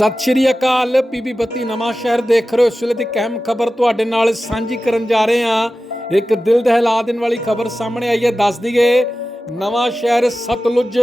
ਸਤਿ ਸ਼੍ਰੀ ਅਕਾਲ ਪੀਬੀ ਬੱਤੀ ਨਵਾਂ ਸ਼ਹਿਰ ਦੇਖ ਰਹੇ ਹੋ। ਇਸ ਵੇਲੇ ਦੀ ਅਹਿਮ ਖਬਰ ਤੁਹਾਡੇ ਨਾਲ ਸਾਂਝੀ ਕਰਨ ਜਾ ਰਹੇ ਹਾਂ। ਇੱਕ ਦਿਲ ਦਹਿਲਾ ਦੇਣ ਵਾਲੀ ਖਬਰ ਸਾਹਮਣੇ ਆਈ ਹੈ। ਦੱਸ ਦਈਏ, ਨਵਾਂ ਸ਼ਹਿਰ ਸਤਲੁਜ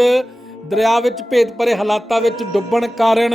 ਦਰਿਆ ਵਿੱਚ ਭੇਦ ਭਰੇ ਹਾਲਾਤਾਂ ਵਿੱਚ ਡੁੱਬਣ ਕਾਰਨ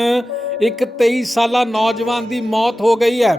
ਇੱਕ 23 ਸਾਲਾ ਨੌਜਵਾਨ ਦੀ ਮੌਤ ਹੋ ਗਈ ਹੈ।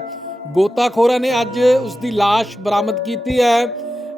ਗੋਤਾਖੋਰਾਂ ਨੇ ਅੱਜ ਉਸ ਦੀ ਲਾਸ਼ ਬਰਾਮਦ ਕੀਤੀ ਹੈ।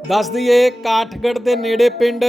ਦੱਸ ਦਈਏ, ਕਾਠਗੜ੍ਹ ਦੇ ਨੇੜੇ ਪਿੰਡ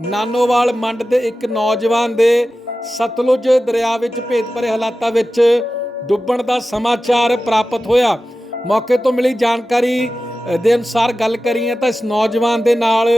ਨਾਨੋਵਾਲ ਮੰਡ ਦੇ ਇੱਕ ਨੌਜਵਾਨ ਦੇ ਸਤਲੁਜ ਦਰਿਆ ਵਿੱਚ ਭੇਦ ਭਰੇ ਹਾਲਾਤਾਂ ਵਿੱਚ ਡੁੱਬਣ ਦਾ ਸਮਾਚਾਰ ਪ੍ਰਾਪਤ ਹੋਇਆ। ਮੌਕੇ ਤੋਂ ਮਿਲੀ ਜਾਣਕਾਰੀ ਦੇ ਅਨੁਸਾਰ ਗੱਲ ਕਰੀਏ ਤਾਂ ਇਸ ਨੌਜਵਾਨ ਦੇ ਨਾਲ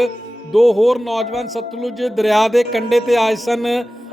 ਦੋ ਹੋਰ ਨੌਜਵਾਨ ਸਤਲੁਜ ਦਰਿਆ ਦੇ ਕੰਢੇ ਤੇ ਆਏ ਸਨ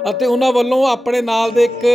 ਅਤੇ ਉਹਨਾਂ ਵੱਲੋਂ ਆਪਣੇ ਨਾਲ ਦੇ ਇੱਕ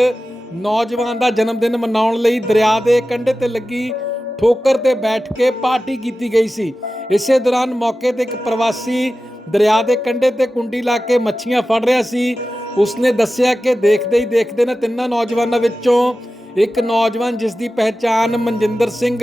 ਨੌਜਵਾਨ ਦਾ ਜਨਮ ਦਿਨ ਮਨਾਉਣ ਲਈ ਦਰਿਆ ਦੇ ਕੰਢੇ ਤੇ ਲੱਗੀ ਠੋਕਰ ਤੇ ਬੈਠ ਕੇ ਪਾਰਟੀ ਕੀਤੀ ਗਈ ਸੀ। ਇਸੇ ਦੌਰਾਨ ਮੌਕੇ ਤੇ ਇੱਕ ਪ੍ਰਵਾਸੀ ਦਰਿਆ ਦੇ ਕੰਢੇ ਤੇ ਕੁੰਡੀ ਲਾ ਕੇ ਮੱਛੀਆਂ ਫੜ ਰਿਹਾ ਸੀ ਉਸਨੇ ਦੱਸਿਆ ਕਿ ਦੇਖਦੇ ਹੀ ਦੇਖਦੇ ਨਾ ਤਿੰਨਾਂ ਨੌਜਵਾਨਾਂ ਵਿੱਚੋਂ ਇੱਕ ਨੌਜਵਾਨ ਜਿਸ ਦੀ ਪਹਿਚਾਣ ਮਨਜਿੰਦਰ ਸਿੰਘ,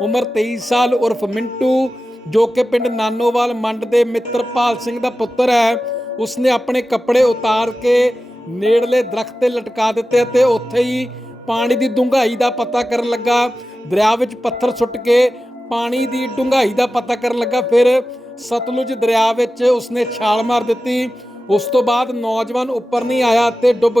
ਉਮਰ 23 ਸਾਲ ਉਰਫ ਮਿੰਟੂ, ਜੋ ਕਿ ਪਿੰਡ ਨਾਨੋਵਾਲ ਮੰਡ ਦੇ ਮਿੱਤਰਪਾਲ ਸਿੰਘ ਦਾ ਪੁੱਤਰ ਹੈ, ਉਸਨੇ ਆਪਣੇ ਕੱਪੜੇ ਉਤਾਰ ਕੇ ਨੇੜਲੇ ਦਰਖਤ ਤੇ ਲਟਕਾ ਦਿੱਤੇ ਅਤੇ ਉੱਥੇ ਹੀ ਪਾਣੀ ਦੀ ਡੂੰਘਾਈ ਦਾ ਪਤਾ ਕਰਨ ਲੱਗਾ। ਦਰਿਆ ਵਿੱਚ ਪੱਥਰ ਸੁੱਟ ਕੇ ਪਾਣੀ ਦੀ ਡੂੰਘਾਈ ਦਾ ਪਤਾ ਕਰਨ ਲੱਗਾ। ਫਿਰ ਸਤਲੁਜ ਦਰਿਆ ਵਿੱਚ ਉਸਨੇ ਛਾਲ ਮਾਰ ਦਿੱਤੀ। ਉਸ ਤੋਂ ਬਾਅਦ ਨੌਜਵਾਨ ਉੱਪਰ ਨਹੀਂ ਆਇਆ ਤੇ ਡੁੱਬ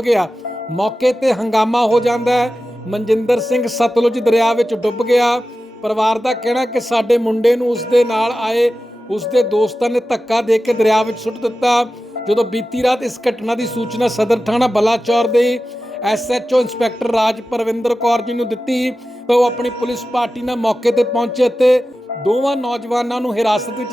ਗਿਆ। ਮੌਕੇ ਤੇ ਹੰਗਾਮਾ ਹੋ ਜਾਂਦਾ ਹੈ। ਮਨਜਿੰਦਰ ਸਿੰਘ ਸਤਲੁਜ ਦਰਿਆ ਵਿੱਚ ਡੁੱਬ ਗਿਆ। ਪਰਿਵਾਰ ਦਾ ਕਹਿਣਾ ਕਿ ਸਾਡੇ ਮੁੰਡੇ ਨੂੰ ਉਸਦੇ ਨਾਲ ਆਏ ਉਸਦੇ ਦੋਸਤਾਂ ਨੇ ਧੱਕਾ ਦੇ ਕੇ ਦਰਿਆ ਵਿੱਚ ਸੁੱਟ ਦਿੱਤਾ। ਜਦੋਂ ਬੀਤੀ ਰਾਤ ਇਸ ਘਟਨਾ ਦੀ ਸੂਚਨਾ ਸਦਰ ਥਾਣਾ ਬਲਾਚੌਰ ਦੇ ਐਸਐਚਓ ਇੰਸਪੈਕਟਰ ਰਾਜ ਪਰਵਿੰਦਰ ਕੌਰ ਜੀ ਨੂੰ ਦਿੱਤੀ, ਤਾਂ ਉਹ ਆਪਣੀ ਪੁਲਿਸ ਪਾਰਟੀ ਨਾਲ ਮੌਕੇ ਤੇ ਪਹੁੰਚੇ ਤੇ ਦੋਵਾਂ ਨੌਜਵਾਨਾਂ ਨੂੰ ਹਿਰਾਸਤ ਵਿੱਚ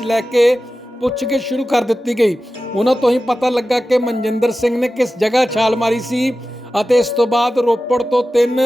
ਲੈ ਕੇ ਪੁੱਛਗਿੱਛ ਸ਼ੁਰੂ ਕਰ ਦਿੱਤੀ ਗਈ। ਉਹਨਾਂ ਤੋਂ ਹੀ ਪਤਾ ਲੱਗਾ ਕਿ ਮਨਜਿੰਦਰ ਸਿੰਘ ਨੇ ਕਿਸ ਜਗ੍ਹਾ ਛਾਲ ਮਾਰੀ ਸੀ ਅਤੇ ਇਸ ਤੋਂ ਬਾਅਦ ਰੋਪੜ ਤੋਂ ਤਿੰਨ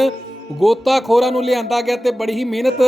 ਗੋਤਾਖੋਰਾਂ ਨੂੰ ਲਿਆਂਦਾ ਗਿਆ ਤੇ ਬੜੀ ਹੀ ਮਿਹਨਤ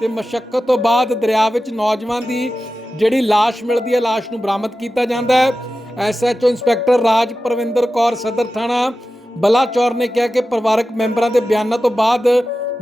ਤੇ ਮਸ਼ੱਕਤ ਤੋਂ ਬਾਅਦ ਦਰਿਆ ਵਿੱਚ ਨੌਜਵਾਨ ਦੀ ਜਿਹੜੀ ਲਾਸ਼ ਮਿਲਦੀ ਹੈ, ਲਾਸ਼ ਨੂੰ ਬਰਾਮਦ ਕੀਤਾ ਜਾਂਦਾ ਹੈ। ਐਸਐਚਓ ਇੰਸਪੈਕਟਰ ਰਾਜ ਪਰਵਿੰਦਰ ਕੌਰ ਸਦਰ ਥਾਣਾ ਬਲਾਚੌਰ ਨੇ ਕਿਹਾ ਕਿ ਪਰਿਵਾਰਕ ਮੈਂਬਰਾਂ ਦੇ ਬਿਆਨਾਂ ਤੋਂ ਬਾਅਦ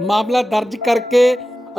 ਮਾਮਲਾ ਦਰਜ ਕਰਕੇ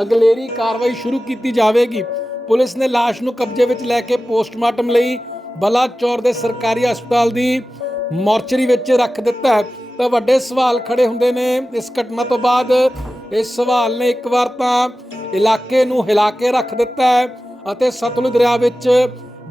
ਅਗਲੇਰੀ ਕਾਰਵਾਈ ਸ਼ੁਰੂ ਕੀਤੀ ਜਾਵੇਗੀ। ਪੁਲਿਸ ਨੇ ਲਾਸ਼ ਨੂੰ ਕਬਜ਼ੇ ਵਿੱਚ ਲੈ ਕੇ ਪੋਸਟਮਾਰਟਮ ਲਈ ਬਲਾਚੌਰ ਦੇ ਸਰਕਾਰੀ ਹਸਪਤਾਲ ਦੀ ਮੋਰਚਰੀ ਵਿੱਚ ਰੱਖ ਦਿੱਤਾ ਹੈ। ਤਾਂ ਵੱਡੇ ਸਵਾਲ ਖੜੇ ਹੁੰਦੇ ਨੇ। ਇਸ ਘਟਨਾ ਤੋਂ ਬਾਅਦ ਇਸ ਸਵਾਲ ਨੇ ਇੱਕ ਵਾਰ ਤਾਂ ਇਲਾਕੇ ਨੂੰ ਹਿਲਾ ਕੇ ਰੱਖ ਦਿੱਤਾ ਹੈ ਅਤੇ ਸਤਲੁਜ ਦਰਿਆ ਵਿੱਚ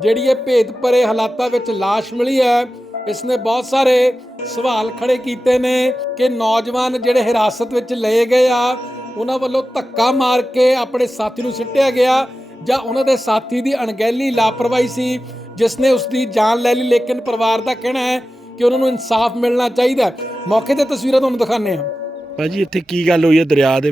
ਜਿਹੜੀ ਇਹ ਭੇਦ ਭਰੇ ਹਾਲਾਤਾਂ ਵਿੱਚ ਲਾਸ਼ ਮਿਲੀ ਹੈ, ਇਸ ਨੇ ਬਹੁਤ ਸਾਰੇ ਸਵਾਲ ਖੜੇ ਕੀਤੇ ਨੇ ਕਿ ਨੌਜਵਾਨ ਜਿਹੜੇ ਹਿਰਾਸਤ ਵਿੱਚ ਲਏ ਗਏ ਆ, ਉਹਨਾਂ ਵੱਲੋਂ ਧੱਕਾ ਮਾਰ ਕੇ ਆਪਣੇ ਸਾਥੀ ਨੂੰ ਸਿੱਟਿਆ ਗਿਆ। ਜਾਂ ਉਹਨਾਂ ਦੇ ਸਾਥੀ ਦੀ ਅਣਗਹਿਲੀ ਲਾਪਰਵਾਹੀ ਸੀ ਜਿਸ ਨੇ ਉਸ ਦੀ ਜਾਨ ਲੈ ਲਈ ਲੇਕਿਨ ਪਰਿਵਾਰ ਦਾ ਕਹਿਣਾ ਹੈ ਕਿ ਉਹਨਾਂ ਨੂੰ ਇਨਸਾਫ ਮਿਲਣਾ ਚਾਹੀਦਾ। ਮੌਕੇ ਤੇ ਤਸਵੀਰਾਂ ਤੁਹਾਨੂੰ ਦਿਖਾਉਂਦੇ ਹਾਂ। ਭਾਜੀ ਇੱਥੇ ਕੀ ਗੱਲ ਹੋਈ ਹੈ ਦਰਿਆ ਦੇ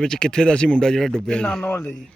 ਵਿੱਚ? ਕਿੱਥੇ ਦਾ ਸੀ ਮੁੰਡਾ ਜਿਹੜਾ ਡੁੱਬਿਆ ਜੀ? ਨਾਨੋਵਾਲ ਦੇ ਜੀ।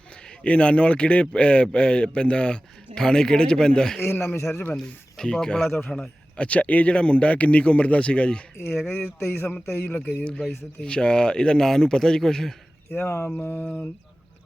ਇਹ ਨਾਨੋਵਾਲ ਕਿਹੜੇ ਅਹ, ਅਹ, ਪੈਂਦਾ? ਥਾਣੇ ਕਿਹੜੇ ਚ ਪੈਂਦਾ? ਇਹ ਨਵੇਂ ਸ਼ਹਿਰ ਚ ਪੈਂਦਾ ਜੀ। ਠੀਕ ਹੈ। ਬੜਾ ਚੌਠਾਣਾ ਜੀ। ਅੱਛਾ ਇਹ ਜਿਹੜਾ ਮੁੰਡਾ ਕਿੰਨੀ ਕੁ ਉਮਰ ਦਾ ਸੀਗਾ ਜੀ? ਇਹ ਹੈਗਾ ਜੀ 23 ਸਮ 23 ਲੱਗੇ ਜੀ 22 ਤੇ 23 ਅੱਛਾ ਇਹਦਾ ਨਾਂ ਨੂੰ ਪਤਾ ਜੀ ਕੁਛ? ਇਹਦਾ ਨਾਮ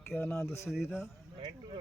ਕਿਆ ਨਾਮ ਦੱਸਿਆ ਜੀ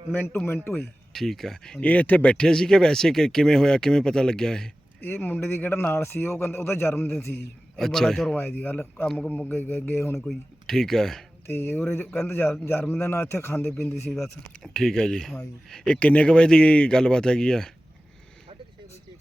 ਮਿੰਟੂ ਮਿੰਟੂ ਜੀ ਠੀਕ ਆ। ਇਹ ਇੱਥੇ ਬੈਠੇ ਸੀ ਕਿ ਵੈਸੇ ਕਿ- ਕਿਵੇਂ ਹੋਇਆ ਕਿਵੇਂ ਪਤਾ ਲੱਗਿਆ ਇਹ? ਇਹ ਮੁੰਡੇ ਦੀ ਕਿਹੜਾ ਨਾਲ ਸੀ ਉਹ ਕਹਿੰਦਾ ਉਹਦਾ ਜਨਮ ਦਿਨ ਸੀ ਜੀ। ਇਹ ਅੱਛਾ। ਬੜਾ ਚੋਰਵਾਇਆ ਦੀ ਗੱਲ ਕੰਮ ਕੁਮ ਗਏ- ਗਏ- ਗਏ ਹੋਣੇ ਕੋਈ। ਠੀਕ ਹੈ ਤੇ ਉਹਰੇ ਕਹਿੰਦੇ ਜਨਮ ਦਿਨ ਆ ਇੱਥੇ ਖਾਂਦੇ ਪੀਂਦੇ ਸੀ ਬਸ। ਠੀਕ ਹੈ ਜੀ। ਹਾਂ ਜੀ। ਇਹ ਕਿੰਨੇ ਕੁ ਵਜੇ ਦੀ ਗੱਲਬਾਤ ਹੈਗੀ ਆ?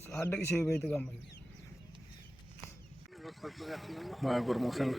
ਸਾਢੇ ਕੁ ਛੇ ਵਜੇ ਤੱਕ ਕੰਮ ਹੈ ਜੀ। ਮੈਂ ਗੁਰਮੁਖ ਸਿੰਘ।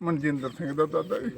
ਮਨਜਿੰਦਰ ਸਿੰਘ ਦਾ ਦਾਦਾ ਜੀ।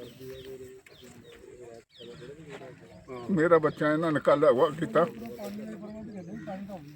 ਮੇਰਾ ਬੱਚਾ ਇਹਨਾਂ ਨੇ ਕੱਲ ਅਗਵਾ ਕੀਤਾ।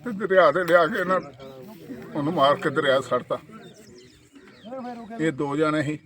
ਤੇ ਦਰਿਆ 'ਤੇ ਲਿਆ ਕੇ ਇਹਨਾਂ ਉਹਨੂੰ ਮਾਰ ਕੇ ਦਰਿਆ ਛੱਡਤਾ ਇਹ ਦੋ ਜਣੇ ਸੀ।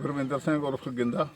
ਗੁਰਵਿੰਦਰ ਸਿੰਘ ਉਰਫ ਗਿੰਦਾ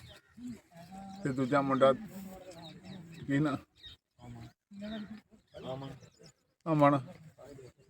ਤੇ ਦੂਜਾ ਮੁੰਡਾ ਕੀ ਨਾ ਅਮਨ।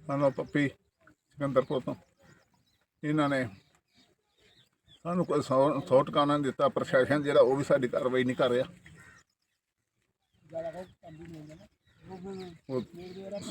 ਸਾਨੂੰ ਪੱਪੀ ਸਿਕੰਦਰਪੁਰ ਤੋਂ ਇਹਨਾਂ ਨੇ ਸਾਨੂੰ ਕੋਈ ਸੌ ਸੌ ਟਿਕਾਣਾ ਨਹੀਂ ਦਿੱਤਾ, ਪ੍ਰਸ਼ਾਸਨ ਜਿਹੜਾ ਉਹ ਵੀ ਸਾਡੀ ਕਾਰਵਾਈ ਨਹੀਂ ਕਰ ਰਿਹਾ।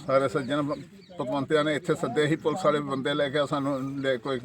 ਸਾਰੇ ਸੱਜਣ ਪਤਵੰਤਿਆਂ ਨੇ ਇੱਥੇ ਸੱਦੇ ਸੀ, ਪੁਲਿਸ ਵਾਲੇ ਬੰਦੇ ਲੈ ਕੇ ਸਾਨੂੰ ਲੈ ਕੋਈ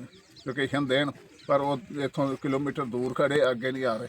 ਲੋਕੇਸ਼ਨ ਦੇਣ, ਪਰ ਉਹ ਇੱਥੋਂ ਕਿਲੋਮੀਟਰ ਦੂਰ ਖੜੇ ਅੱਗੇ ਨਹੀਂ ਆ ਰਹੇ।